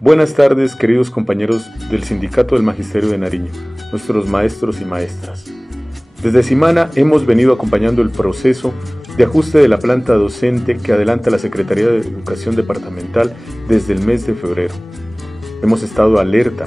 Buenas tardes, queridos compañeros del Sindicato del Magisterio de Nariño, nuestros maestros y maestras. Desde Simana hemos venido acompañando el proceso de ajuste de la planta docente que adelanta la Secretaría de Educación Departamental desde el mes de febrero. Hemos estado alerta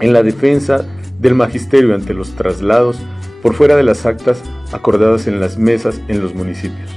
en la defensa del magisterio ante los traslados por fuera de las actas acordadas en las mesas en los municipios,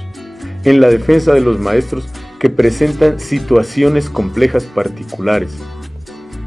en la defensa de los maestros que presentan situaciones complejas particulares,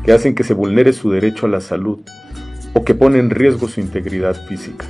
que hacen que se vulnere su derecho a la salud o que ponen en riesgo su integridad física.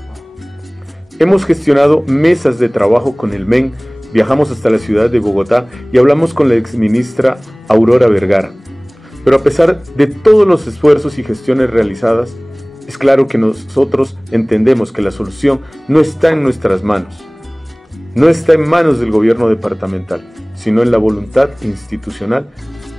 Hemos gestionado mesas de trabajo con el MEN, viajamos hasta la ciudad de Bogotá y hablamos con la exministra Aurora Vergara. Pero a pesar de todos los esfuerzos y gestiones realizadas, es claro que nosotros entendemos que la solución no está en nuestras manos, no está en manos del gobierno departamental, sino en la voluntad institucional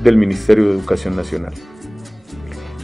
del Ministerio de Educación Nacional.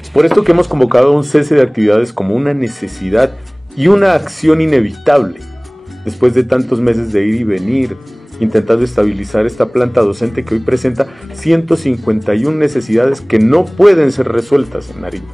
Es por esto que hemos convocado un cese de actividades como una necesidad y una acción inevitable, después de tantos meses de ir y venir, intentando estabilizar esta planta docente que hoy presenta 151 necesidades que no pueden ser resueltas en Nariño.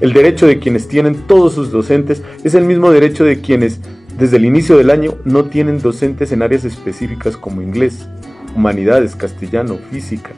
El derecho de quienes tienen todos sus docentes es el mismo derecho de quienes desde el inicio del año no tienen docentes en áreas específicas como inglés, humanidades, castellano, física,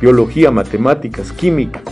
biología, matemáticas, química.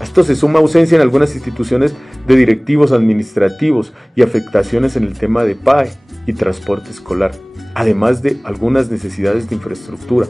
A esto se suma ausencia en algunas instituciones de directivos administrativos y afectaciones en el tema de PAE y transporte escolar, además de algunas necesidades de infraestructura.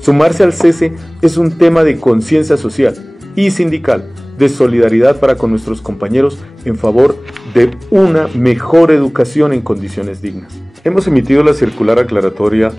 Sumarse al cese es un tema de conciencia social y sindical, de solidaridad para con nuestros compañeros en favor de una mejor educación en condiciones dignas. Hemos emitido la circular aclaratoria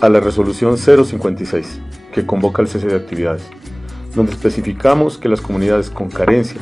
a la resolución 056, que convoca el cese de actividades, donde especificamos que las comunidades con carencia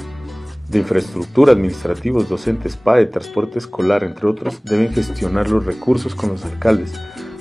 de infraestructura, administrativos, docentes, PAE, transporte escolar, entre otros, deben gestionar los recursos con los alcaldes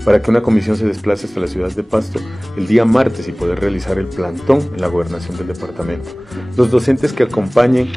para que una comisión se desplace hasta la ciudad de Pasto el día martes y poder realizar el plantón en la gobernación del departamento. Los docentes que acompañen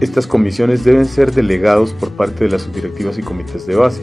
estas comisiones deben ser delegados por parte de las subdirectivas y comités de base,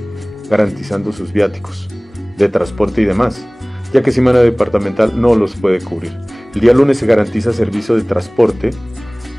garantizando sus viáticos de transporte y demás, ya que Semana Departamental no los puede cubrir. El día lunes se garantiza servicio de transporte,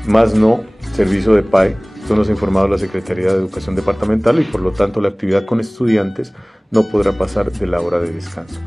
más no servicio de PAE. Esto nos ha informado la Secretaría de Educación Departamental y por lo tanto la actividad con estudiantes no podrá pasar de la hora de descanso.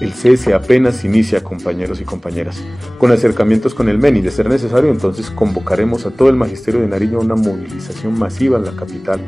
El cese apenas inicia, compañeros y compañeras. Con acercamientos con el MEN y de ser necesario, entonces convocaremos a todo el Magisterio de Nariño a una movilización masiva en la capital.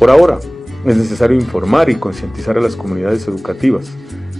Por ahora, es necesario informar y concientizar a las comunidades educativas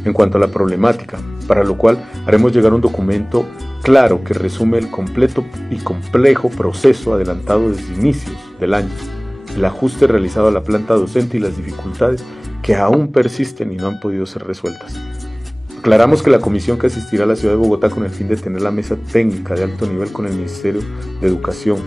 en cuanto a la problemática, para lo cual haremos llegar un documento claro que resume el completo y complejo proceso adelantado desde inicios del año, el ajuste realizado a la planta docente y las dificultades que aún persisten y no han podido ser resueltas. Aclaramos que la comisión que asistirá a la ciudad de Bogotá con el fin de tener la mesa técnica de alto nivel con el Ministerio de Educación,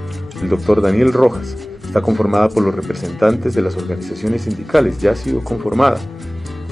el doctor Daniel Rojas, Está conformada por los representantes de las organizaciones sindicales, ya ha sido conformada.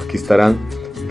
Aquí estarán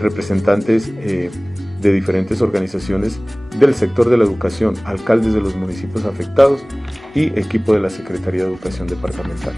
representantes eh, de diferentes organizaciones del sector de la educación, alcaldes de los municipios afectados y equipo de la Secretaría de Educación Departamental.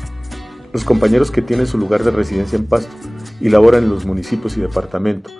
Los compañeros que tienen su lugar de residencia en Pasto y laboran en los municipios y departamento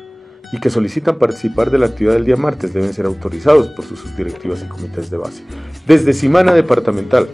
y que solicitan participar de la actividad del día martes deben ser autorizados por sus subdirectivas y comités de base. Desde Simana Departamental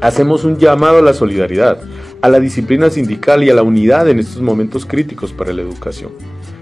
Hacemos un llamado a la solidaridad, a la disciplina sindical y a la unidad en estos momentos críticos para la educación.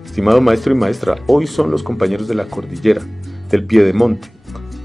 Estimado maestro y maestra, hoy son los compañeros de la cordillera, del Piedemonte,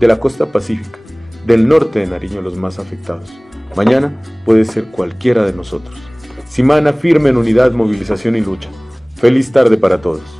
de la costa pacífica, del norte de Nariño los más afectados. Mañana puede ser cualquiera de nosotros. Simana firme en unidad, movilización y lucha. Feliz tarde para todos.